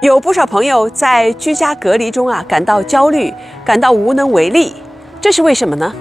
有不少朋友在居家隔离中啊感到焦虑，感到无能为力，这是为什么呢？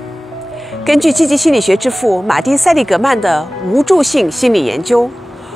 根据积极心理学之父马丁·塞利格曼的无助性心理研究，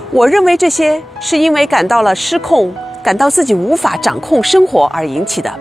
我认为这些是因为感到了失控，感到自己无法掌控生活而引起的。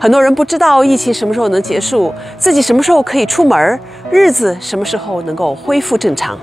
很多人不知道疫情什么时候能结束，自己什么时候可以出门，日子什么时候能够恢复正常。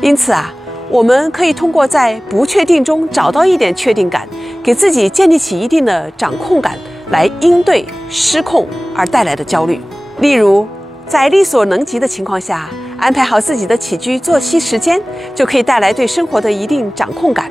因此啊，我们可以通过在不确定中找到一点确定感。给自己建立起一定的掌控感，来应对失控而带来的焦虑。例如，在力所能及的情况下，安排好自己的起居作息时间，就可以带来对生活的一定掌控感。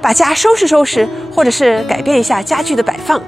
把家收拾收拾，或者是改变一下家具的摆放，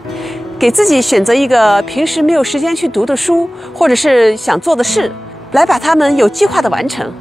给自己选择一个平时没有时间去读的书，或者是想做的事，来把它们有计划的完成。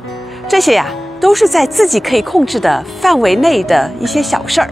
这些呀，都是在自己可以控制的范围内的一些小事儿。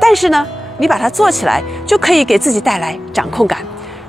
但是呢，你把它做起来，就可以给自己带来掌控感，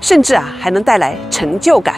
甚至啊还能带来成就感。